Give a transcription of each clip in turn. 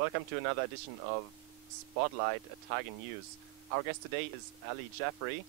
Welcome to another edition of Spotlight at Tiger News. Our guest today is Ali Jaffery.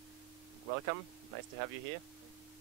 Welcome, nice to have you here.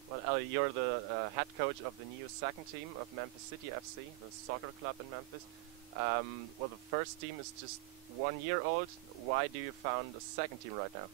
Well, Ali, you're the uh, head coach of the new second team of Memphis City FC, the soccer club in Memphis. Um, well, the first team is just one year old. Why do you found a second team right now?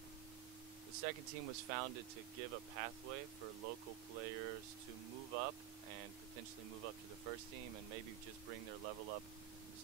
The second team was founded to give a pathway for local players to move up and potentially move up to the first team and maybe just bring their level up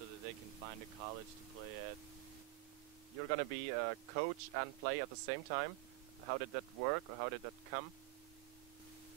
so that they can find a college to play at. You're going to be a coach and play at the same time. How did that work or how did that come?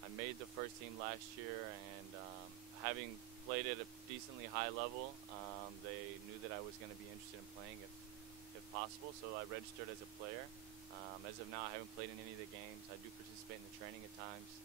I made the first team last year and um, having played at a decently high level, um, they knew that I was going to be interested in playing if, if possible, so I registered as a player. Um, as of now, I haven't played in any of the games. I do participate in the training at times.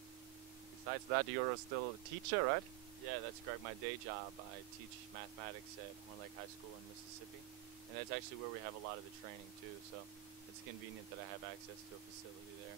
Besides that, you're still a teacher, right? Yeah, that's correct. My day job, I teach mathematics at Horn Lake High School in Mississippi, and that's actually where we have a lot of the training too. So it's convenient that I have access to a facility there.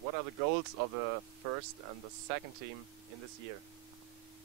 What are the goals of the first and the second team in this year?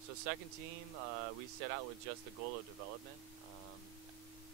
So second team, uh, we set out with just the goal of development. Um,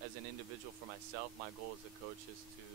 as an individual for myself, my goal as a coach is to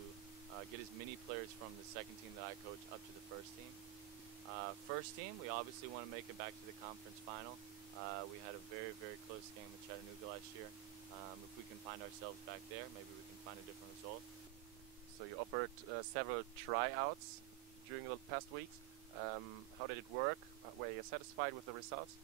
uh, get as many players from the second team that I coach up to the first team. Uh, first team, we obviously want to make it back to the conference final. Uh, we had a very, very close game with Chattanooga last year. Um, if we can find ourselves back there, maybe we can find a different result. So you offered uh, several tryouts during the past weeks. Um, how did it work? Uh, were you satisfied with the results?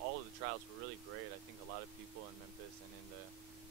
All of the trials were really great. I think a lot of people in Memphis and in the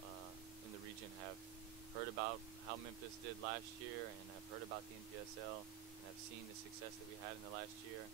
uh, in the region have heard about how Memphis did last year and have heard about the NPSL and have seen the success that we had in the last year.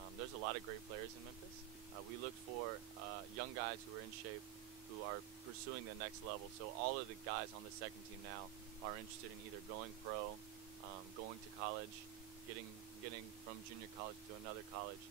Um, there's a lot of great players in Memphis. Uh, we look for uh, young guys who are in shape, who are pursuing the next level. So all of the guys on the second team now are interested in either going pro, um, going to college, getting getting from junior college to another college.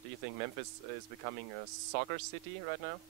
Do you think Memphis is becoming a soccer city right now?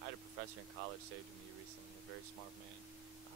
I had a professor in college say to me recently, a very smart man,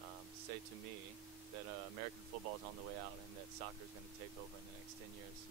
um, say to me that uh, American football is on the way out and that soccer is going to take over in the next 10 years.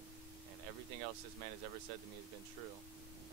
And everything else this man has ever said to me has been true.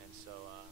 And so uh,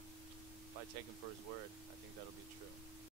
if I take him for his word, I think that'll be true.